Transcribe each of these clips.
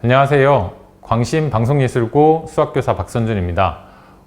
안녕하세요. 광신 방송예술고 수학교사 박선준입니다.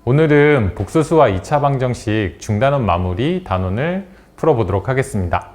오늘은 복소수와 2차 방정식 중단원 마무리 단원을 풀어보도록 하겠습니다.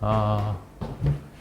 아,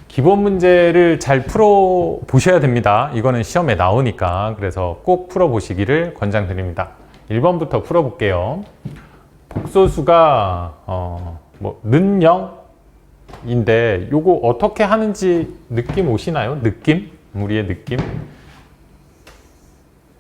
기본 문제를 잘 풀어 보셔야 됩니다. 이거는 시험에 나오니까 그래서 꼭 풀어 보시기를 권장드립니다. 1번부터 풀어 볼게요. 복소수가 어, 뭐 는영인데 요거 어떻게 하는지 느낌 오시나요? 느낌? 우리의 느낌?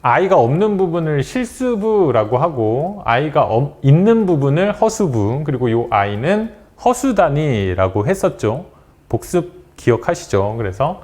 아이가 없는 부분을 실수부라고 하고 아이가 없- 있는 부분을 허수부 그리고 요 아이는 허수단위라고 했었죠. 복습 기억하시죠? 그래서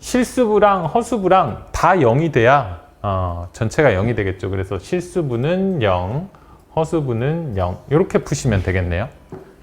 실수부랑 허수부랑 다 0이 돼야 어, 전체가 0이 되겠죠. 그래서 실수부는 0, 허수부는 0 이렇게 푸시면 되겠네요.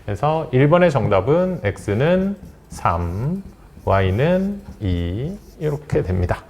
그래서 1번의 정답은 x는 3, y는 2 이렇게 됩니다.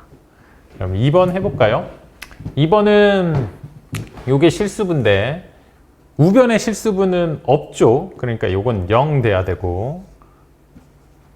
그럼 2번 해볼까요? 2번은 요게 실수분데 우변의 실수분은 없죠. 그러니까 요건 0 돼야 되고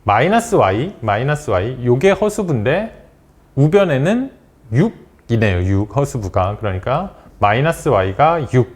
마이너스 y, 마이너스 y 요게 허수분데 우변에는 6이네요. 6 허수부가 그러니까 마이너스 y가 6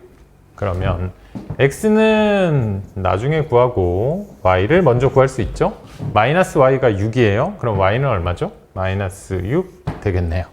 그러면 x는 나중에 구하고 y를 먼저 구할 수 있죠. 마이너스 y가 6이에요. 그럼 y는 얼마죠? 마이너스 6 되겠네요.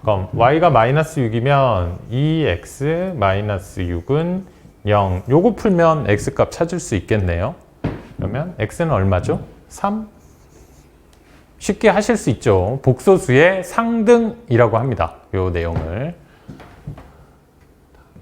그럼 y가 마이너스 6이면 2x 마이너스 6은 0. 요거 풀면 x 값 찾을 수 있겠네요. 그러면 x는 얼마죠? 3. 쉽게 하실 수 있죠. 복소수의 상등이라고 합니다. 요 내용을.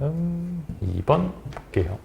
다음 2번 볼게요.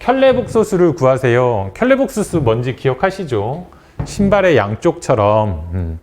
켤레복소수를 구하세요. 켤레복소수 뭔지 기억하시죠? 신발의 양쪽처럼 음,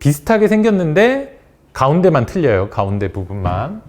비슷하게 생겼는데 가운데만 틀려요. 가운데 부분만.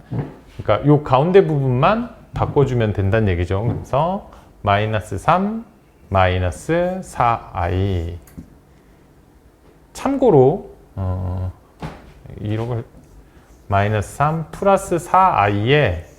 그러니까 요 가운데 부분만 바꿔주면 된다는 얘기죠. 그래서 마이너스 3, 마이너스 4i. 참고로 어, 이런 걸 마이너스 3 플러스 4i에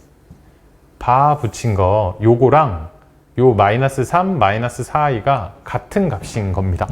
바 붙인 거 요거랑 요 마이너스 3 마이너스 4i가 같은 값인 겁니다.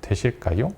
되실까요?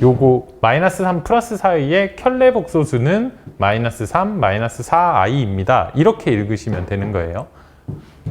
요거 마이너스 3 플러스 4i의 켤레 복소수는 마이너스 3 마이너스 4i입니다. 이렇게 읽으시면 되는 거예요.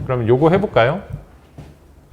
그럼 요거 해볼까요?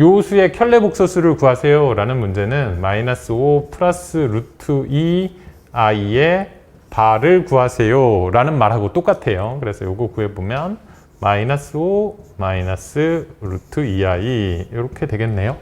요 수의 켤레 복소수를 구하세요 라는 문제는 마이너스 5 플러스 루트 2 i의 바를 구하세요 라는 말하고 똑같아요. 그래서 요거 구해보면 마이너스 5 마이너스 루트 2i 이렇게 되겠네요.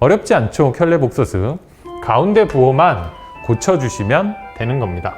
어렵지 않죠 켤레 복소수. 가운데 부호만 고쳐주시면 되는 겁니다.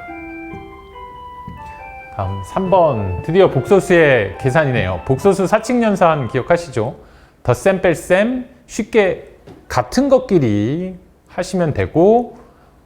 다음 3번 드디어 복소수의 계산이네요. 복소수 사칙연산 기억하시죠? 덧셈 뺄셈 쉽게 같은 것끼리 하시면 되고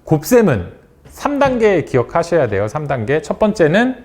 곱셈은 3단계 기억하셔야 돼요. 3단계. 첫 번째는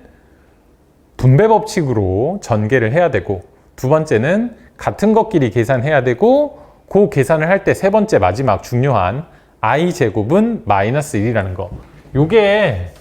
분배 법칙으로 전개를 해야 되고 두 번째는 같은 것끼리 계산해야 되고 그 계산을 할 때 세 번째 마지막 중요한 i 제곱은 마이너스 1이라는 거. 요게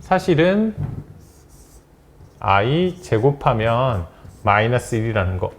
사실은 i 제곱하면 마이너스 1이라는 거.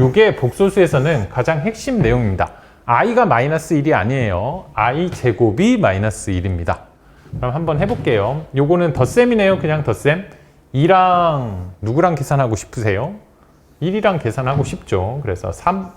요게 복소수에서는 가장 핵심 내용입니다. i가 마이너스 1이 아니에요. i 제곱이 마이너스 1입니다. 그럼 한번 해볼게요. 요거는 덧셈이네요. 그냥 덧셈. 2랑 누구랑 계산하고 싶으세요? 1이랑 계산하고 싶죠. 그래서 3.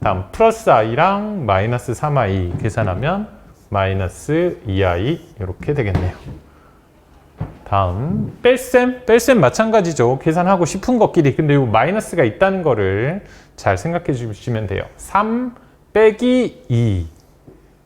다음 플러스 i랑 마이너스 3i 계산하면 마이너스 2i 이렇게 되겠네요. 다음 뺄셈 뺄셈 마찬가지죠 계산하고 싶은 것끼리 근데 이 마이너스가 있다는 거를 잘 생각해 주시면 돼요 3 빼기 2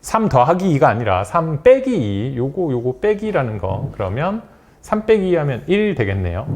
3 더하기 2가 아니라 3 빼기 2 요거 요거 빼기라는 거 그러면 3 빼기 2 하면 1 되겠네요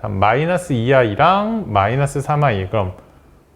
다음 마이너스 2i랑 마이너스 3i 그럼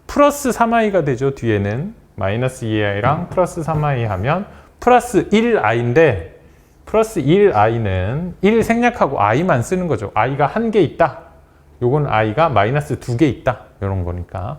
플러스 3i가 되죠 뒤에는 마이너스 2i랑 플러스 3i 하면 플러스 1i인데 플러스 1i는 1 생략하고 i만 쓰는 거죠. i가 한 개 있다. 요건 i가 마이너스 두 개 있다. 이런 거니까.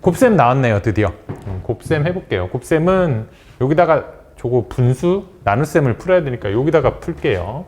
곱셈 나왔네요, 드디어. 음, 곱셈 해볼게요. 곱셈은 여기다가 저거 분수, 나눗셈을 풀어야 되니까 여기다가 풀게요.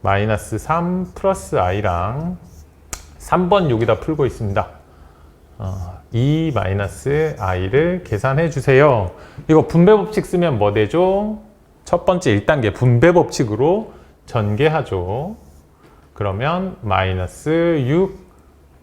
마이너스 3 플러스 i랑 3번 여기다 풀고 있습니다. 어, 2 마이너스 i를 계산해 주세요. 이거 분배 법칙 쓰면 뭐 되죠? 첫 번째 1단계 분배 법칙으로 전개하죠. 그러면 마이너스 6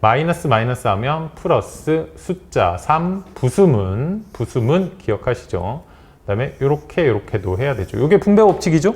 마이너스 마이너스 하면 플러스 숫자 3 부수문 부수문 기억하시죠? 그 다음에 이렇게 이렇게도 해야 되죠. 이게 분배 법칙이죠?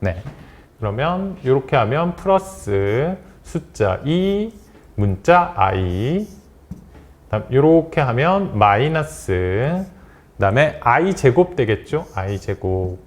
네. 그러면 이렇게 하면 플러스 숫자 2 문자 i 다음 이렇게 하면 마이너스 그다음에 i 제곱 되겠죠? i 제곱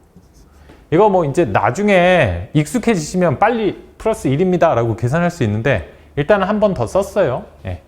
이거 뭐 이제 나중에 익숙해지시면 빨리 플러스 1입니다 라고 계산할 수 있는데 일단은 한 번 더 썼어요. 예.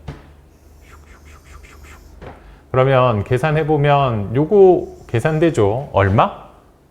그러면 계산해 보면 요거 계산되죠. 얼마?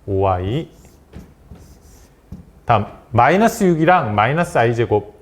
5i 다음 마이너스 6이랑 마이너스 i 제곱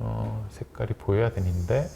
어, 색깔이 보여야 되는데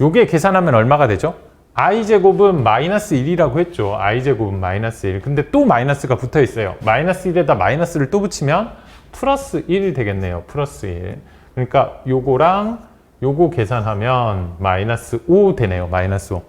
요게 계산하면 얼마가 되죠? i 제곱은 마이너스 1이라고 했죠. i 제곱은 마이너스 1. 근데 또 마이너스가 붙어 있어요. 마이너스 1에다 마이너스를 또 붙이면 플러스 1 되겠네요. 플러스 1. 그러니까 요거랑 요거 계산하면 마이너스 5 되네요. 마이너스 5.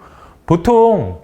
보통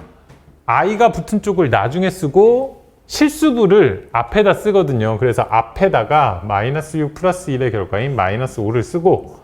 i가 붙은 쪽을 나중에 쓰고 실수부를 앞에다 쓰거든요. 그래서 앞에다가 마이너스 6 플러스 1의 결과인 마이너스 5를 쓰고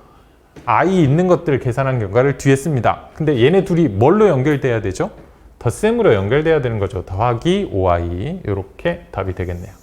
i 있는 것들을 계산한 결과를 뒤에 씁니다. 근데 얘네 둘이 뭘로 연결돼야 되죠? 덧셈으로 연결돼야 되는 거죠. 더하기 5i 이렇게 답이 되겠네요.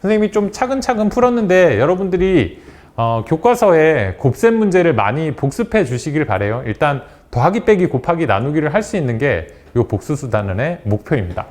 선생님이 좀 차근차근 풀었는데 여러분들이 어, 교과서에 곱셈 문제를 많이 복습해 주시길 바래요. 일단 더하기 빼기 곱하기 나누기를 할 수 있는 게 이 복수수단원의 목표입니다.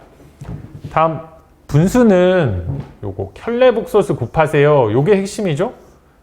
다음 분수는 요거 켤레복소수 곱하세요. 요게 핵심이죠.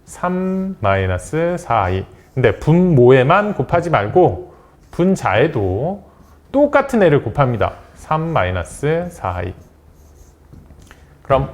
3 마이너스 4i. 근데 분모에만 곱하지 말고 분자에도 똑같은 애를 곱합니다. 3 마이너스 4i. 그럼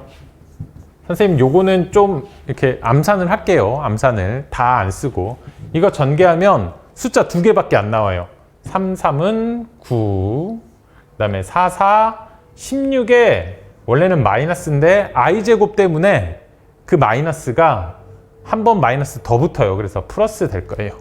선생님 요거는 좀 이렇게 암산을 할게요. 암산을 다 안 쓰고 이거 전개하면 숫자 두 개밖에 안 나와요. 3, 3은 9, 그 다음에 4, 4, 16에 원래는 마이너스인데 i 제곱 때문에 그 마이너스가 한 번 마이너스 더 붙어요. 그래서 플러스 될 거예요.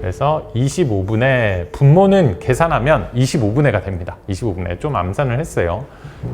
그래서 25분의 분모는 계산하면 25분의가 됩니다. 25분의 좀 암산을 했어요.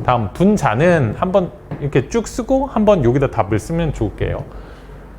다음 분자는 한번 이렇게 쭉 쓰고 한번 여기다 답을 쓰면 좋을게요.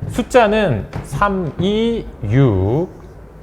숫자는 3, 2, 6.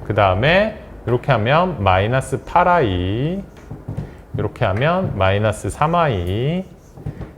그 다음에 이렇게 하면 마이너스 8i. 이렇게 하면 마이너스 3i.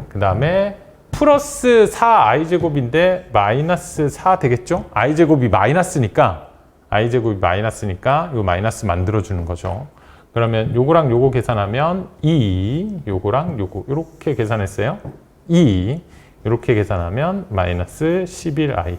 그 다음에 플러스 4i 제곱인데 마이너스 4 되겠죠? i 제곱이 마이너스니까 i 제곱이 마이너스니까 이 마이너스 만들어 주는 거죠. 그러면 요거랑 요거 계산하면 2, 요거랑 요거 이렇게 계산했어요. 2 이렇게 계산하면 마이너스 11i.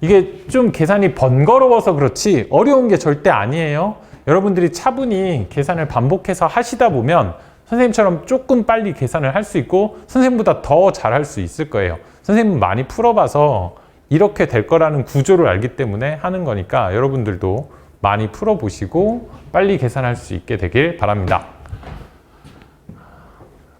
이게 좀 계산이 번거로워서 그렇지 어려운 게 절대 아니에요. 여러분들이 차분히 계산을 반복해서 하시다 보면 선생님처럼 조금 빨리 계산을 할 수 있고 선생님보다 더 잘할 수 있을 거예요. 선생님 많이 풀어봐서 이렇게 될 거라는 구조를 알기 때문에 하는 거니까 여러분들도 많이 풀어보시고 빨리 계산할 수 있게 되길 바랍니다.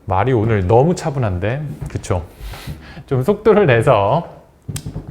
말이 오늘 너무 차분한데 그쵸? 좀 속도를 내서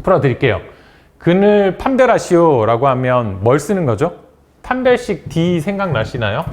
풀어드릴게요. 근을 판별하시오 라고 하면 뭘 쓰는 거죠? 판별식 D 생각나시나요?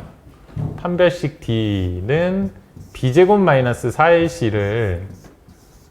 판별식 D는 B제곱 마이너스 4LC를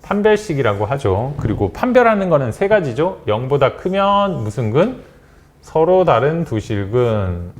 판별식이라고 하죠. 그리고 판별하는 거는 세 가지죠. 0보다 크면 무슨 근? 서로 다른 두 실근.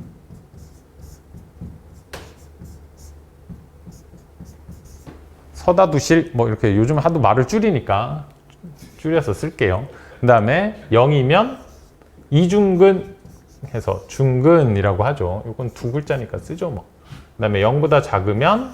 서다 두실 뭐 이렇게 요즘 하도 말을 줄이니까 줄여서 쓸게요. 그 다음에 0이면 이중근 해서 중근이라고 하죠. 이건 두 글자니까 쓰죠 뭐. 그 다음에 0보다 작으면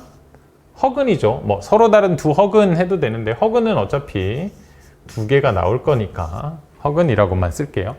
허근이죠. 뭐 서로 다른 두 허근 해도 되는데 허근은 어차피 두 개가 나올 거니까 허근이라고만 쓸게요.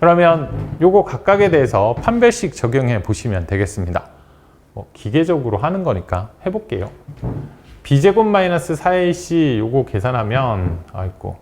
그러면 요거 각각에 대해서 판별식 적용해 보시면 되겠습니다. 뭐 기계적으로 하는 거니까 해볼게요. b제곱 마이너스 4ac 요거 계산하면 아이고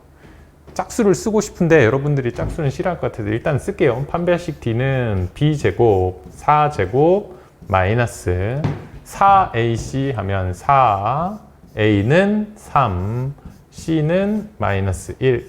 짝수를 쓰고 싶은데 여러분들이 짝수는 싫어할 것 같아서 일단 쓸게요. 판별식 d는 b제곱 4제곱 마이너스 4ac 하면 4, a는 3, c는 마이너스 1.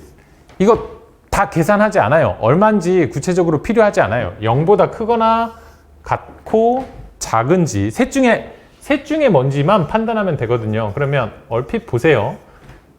이거 다 계산하지 않아요. 얼마인지 구체적으로 필요하지 않아요. 0보다 크거나 같고 작은지 셋 중에 셋 중에 뭔지만 판단하면 되거든요. 그러면 얼핏 보세요.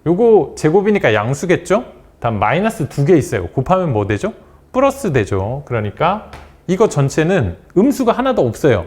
요거 제곱이니까 양수겠죠? 다음 마이너스 두 개 있어요. 곱하면 뭐 되죠? 플러스 되죠. 그러니까 이거 전체는 음수가 하나도 없어요.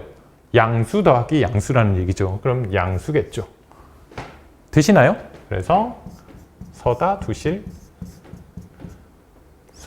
양수 더하기 양수라는 얘기죠. 그럼 양수겠죠. 되시나요? 그래서 서다 두실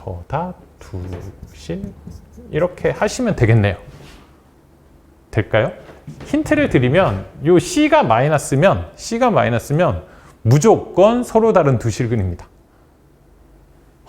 서다 두실 이렇게 하시면 되겠네요. 될까요? 힌트를 드리면 요 C가 마이너스면 C가 마이너스면 무조건 서로 다른 두 실근입니다.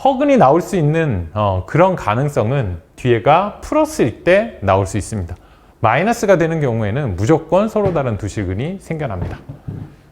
허근이 나올 수 있는 어, 그런 가능성은 뒤에가 플러스일 때 나올 수 있습니다. 마이너스가 되는 경우에는 무조건 서로 다른 두 실근이 생겨납니다.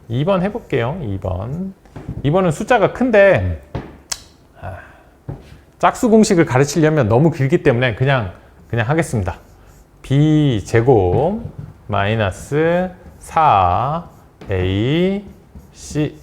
2번 해볼게요. 2번. 2번은 숫자가 큰데 아, 짝수 공식을 가르치려면 너무 길기 때문에 그냥 그냥 하겠습니다. b 제곱 마이너스 4 a c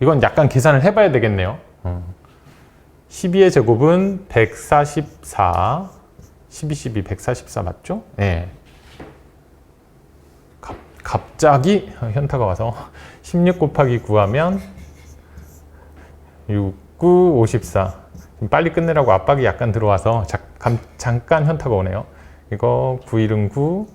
이건 약간 계산을 해봐야 되겠네요. 12의 제곱은 144 12, 12, 144 맞죠? 네. 갑, 갑자기 현타가 와서 16 곱하기 9하면 6, 9, 54좀 빨리 끝내라고 압박이 약간 들어와서 자, 감, 잠깐 현타가 오네요. 이거 9, 1은 9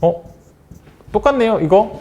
어? 똑같네요 이거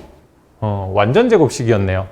어, 완전 제곱식이었네요.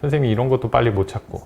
선생님이 이런 것도 빨리 못 찾고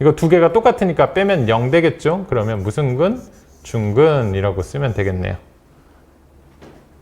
이거 두 개가 똑같으니까 빼면 0 되겠죠? 그러면 무슨 근? 중근이라고 쓰면 되겠네요.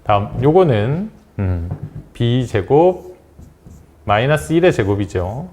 다음 요거는 음, b제곱 마이너스 1의 제곱이죠.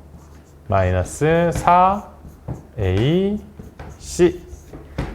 마이너스 4a c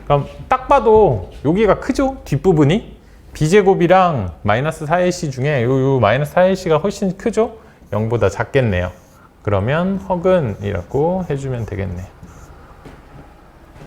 그럼 딱 봐도 여기가 크죠? 뒷부분이 b제곱이랑 마이너스 4ac 중에 요, 요 마이너스 4ac가 훨씬 크죠? 0보다 작겠네요. 그러면 허근 이라고 해주면 되겠네요.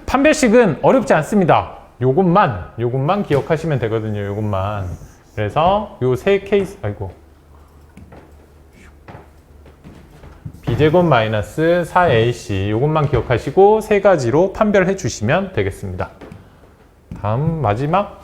판별식은 어렵지 않습니다. 요것만, 요것만 기억하시면 되거든요. 요것만. 그래서 요 세 케이스, 아이고. B제곱 마이너스 4ac 요것만 기억하시고 세 가지로 판별해 주시면 되겠습니다. 다음 마지막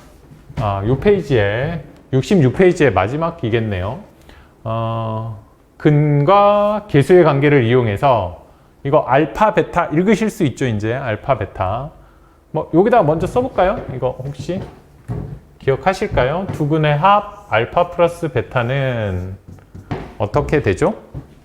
아, 요 페이지에 66페이지의 마지막 기겠네요. 어, 근과 계수의 관계를 이용해서 이거 알파 베타 읽으실 수 있죠 이제? 알파 베타. 뭐 여기다 먼저 써볼까요? 이거 혹시 기억하실까요? 두 근의 합 알파 플러스 베타는 어떻게 되죠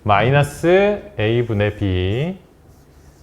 마이너스 a 분의 b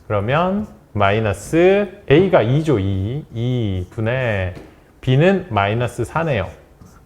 그러면 마이너스 a가 2죠 2 2 분의 b는 마이너스 4네요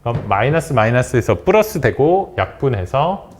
그럼 마이너스 마이너스에서 플러스 되고 약분해서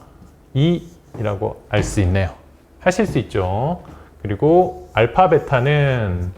2이라고 알 수 있네요. 하실 수 있죠. 그리고 알파 베타는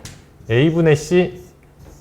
a분의 c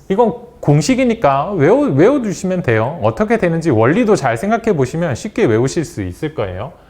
이건 공식이니까 외워, 외워두시면 돼요. 어떻게 되는지 원리도 잘 생각해 보시면 쉽게 외우실 수 있을 거예요.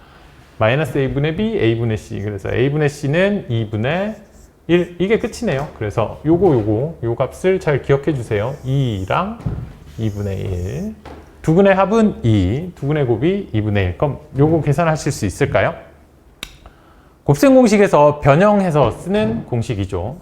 마이너스 a분의 b, a분의 c. 그래서 a분의 c는 2분의 1. 이게 끝이네요. 그래서 요거 요거 요 값을 잘 기억해 주세요. 2랑 2분의 1. 두 근의 합은 2, 두 근의 곱이 2분의 1. 그럼 요거 계산하실 수 있을까요? 곱셈 공식에서 변형해서 쓰는 공식이죠.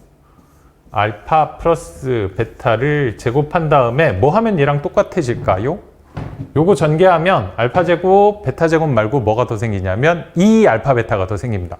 알파 플러스 베타를 제곱한 다음에 뭐 하면 얘랑 똑같아질까요? 요거 전개하면 알파 제곱, 베타 제곱 말고 뭐가 더 생기냐면 2 알파 베타가 더 생깁니다.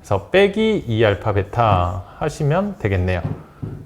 그래서 빼기 2 알파 베타 하시면 되겠네요.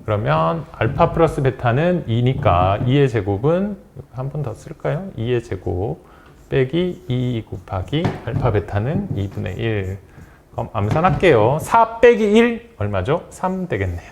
그러면 알파 플러스 베타는 2니까 2의 제곱은 한 번 더 쓸까요? 2의 제곱 빼기 2 곱하기 알파 베타는 2분의 1. 그럼 암산할게요. 4 빼기 1 얼마죠? 3 되겠네요.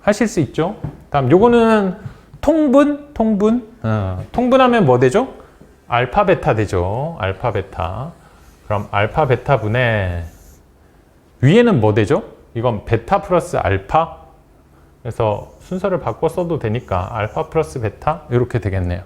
하실 수 있죠? 다음 요거는 통분, 통분. 어, 통분하면 뭐 되죠? 알파 베타 되죠. 알파 베타. 그럼 알파 베타 분의 위에는 뭐 되죠? 이건 베타 플러스 알파. 그래서 순서를 바꿔 써도 되니까 알파 플러스 베타 이렇게 되겠네요.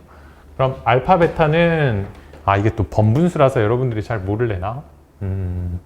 그럼 알파 베타는 아 이게 또 번분수라서 여러분들이 잘 모를래나? 음,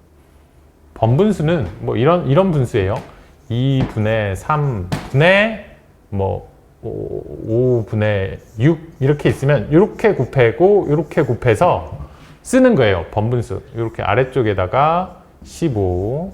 번분수는 뭐 이런 이런 분수예요. 2분의 3분의 뭐 5, 5분의 6 이렇게 있으면 이렇게 곱하고 이렇게 곱해서 쓰는 거예요. 번분수. 이렇게 아래쪽에다가 15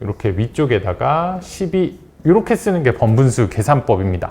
이렇게 위쪽에다가 12 이렇게 쓰는 게 번분수 계산법입니다.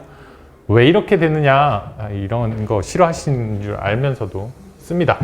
왜 이렇게 되느냐 아, 이런 거 싫어하시는 줄 알면서도 씁니다.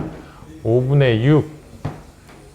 5분의 6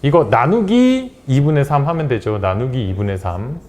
이거 나누기 2분의 3 하면 되죠. 나누기 2분의 3.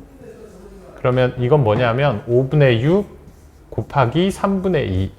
그러면 이건 뭐냐면 5분의 6 곱하기 3분의 2.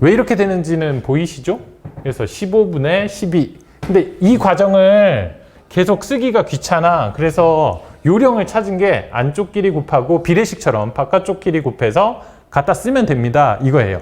왜 이렇게 되는지는 보이시죠? 그래서 15분의 12. 근데 이 과정을 계속 쓰기가 귀찮아. 그래서 요령을 찾은 게 안쪽 길이 곱하고 비례식처럼 바깥쪽 길이 곱해서 갖다 쓰면 됩니다. 이거예요.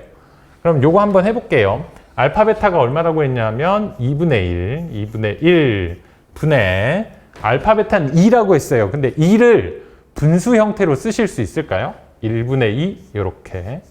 그럼 요거 한번 해볼게요. 알파 베타가 얼마라고 했냐면 2분의 1, 2분의 1 분의 알파 베타는 2라고 했어요. 근데 2를 분수 형태로 쓰실 수 있을까요? 1분의 2 이렇게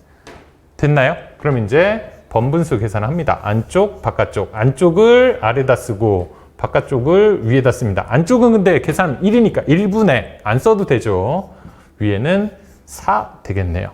됐나요? 그럼 이제 번분수 계산합니다. 안쪽, 바깥쪽. 안쪽을 아래다 쓰고 바깥쪽을 위에다 씁니다. 안쪽은 근데 계산 1이니까 1분의 안 써도 되죠. 위에는 4 되겠네요.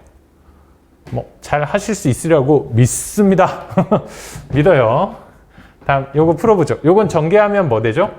뭐 잘 하실 수 있으려고 믿습니다. 믿어요. 다음 요거 풀어보죠. 요건 전개하면 뭐 되죠?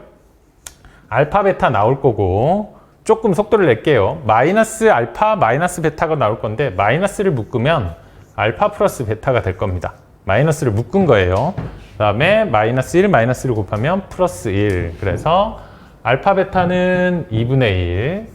알파 베타 나올 거고 조금 속도를 낼게요. 마이너스 알파 마이너스 베타가 나올 건데 마이너스를 묶으면 알파 플러스 베타가 될 겁니다. 마이너스를 묶은 거예요. 그 다음에 마이너스 1 마이너스를 곱하면 플러스 1 그래서 알파 베타는 2분의 1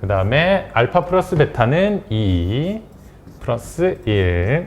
그 다음에 알파 플러스 베타는 2 플러스 1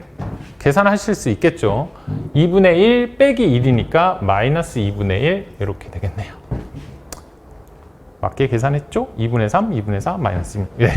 계산하실 수 있겠죠 2분의 1 빼기 1이니까 마이너스 2분의 1 이렇게 되겠네요 맞게 계산했죠? 2분의 3, 2분의 4, 마이너스 1 예.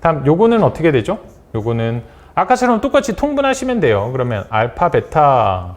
다음 요거는 어떻게 되죠? 요거는 아까처럼 똑같이 통분하시면 돼요. 그러면 알파 베타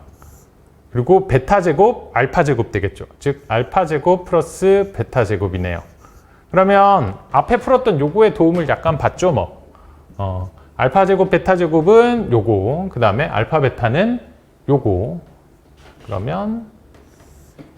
그리고 베타 제곱 알파 제곱 되겠죠? 즉 알파 제곱 플러스 베타 제곱이네요. 그러면 앞에 풀었던 요거의 도움을 약간 받죠 뭐? 어, 알파 제곱 베타 제곱은 요거. 그 다음에 알파 베타는 요거. 그러면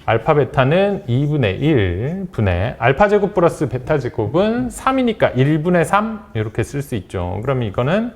알파 베타는 2분의 1 분의 알파 제곱 플러스 베타 제곱은 3이니까 1분의 3 이렇게 쓸 수 있죠. 그러면 이거는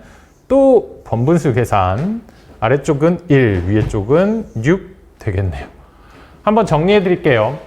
또 번분수 계산 아래쪽은 1 위에 쪽은 6 되겠네요. 한번 정리해 드릴게요.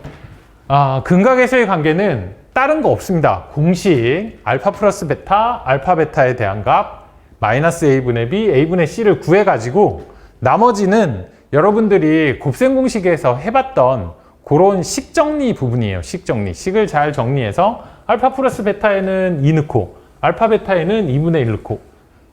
아, 근각에서의 관계는 다른 거 없습니다. 공식 알파 플러스 베타, 알파 베타에 대한 값 마이너스 a분의 b, a분의 c를 구해가지고 나머지는 여러분들이 곱셈 공식에서 해봤던 그런 식 정리 부분이에요. 식 정리. 식을 잘 정리해서 알파 플러스 베타에는 2 넣고 알파 베타에는 2분의 1 넣고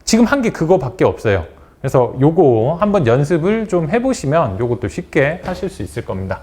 지금 한 게 그거밖에 없어요. 그래서 요거 한번 연습을 좀 해보시면 요것도 쉽게 하실 수 있을 겁니다.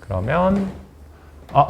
그러면 아,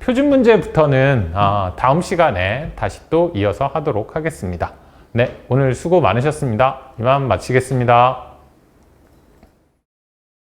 표준 문제부터는 아, 다음 시간에 다시 또 이어서 하도록 하겠습니다. 네, 오늘 수고 많으셨습니다. 이만 마치겠습니다.